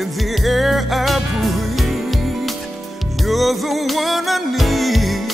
in the air I breathe. You're the one I need.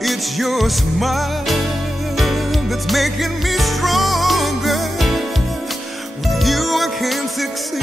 It's your smile that's making me stronger. With you, I can succeed.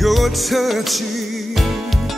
Your touch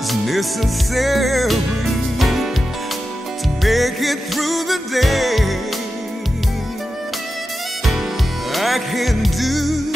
is necessary to make it through the day. I can do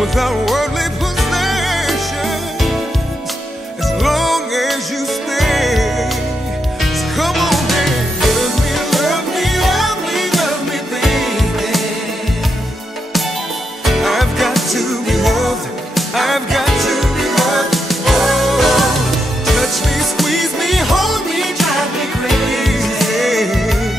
without worldly possessions as long as you stay.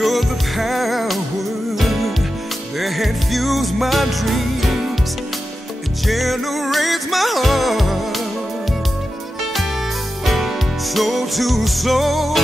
You're the power that fuels my dreams and generates my heart. Soul to soul,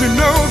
you know.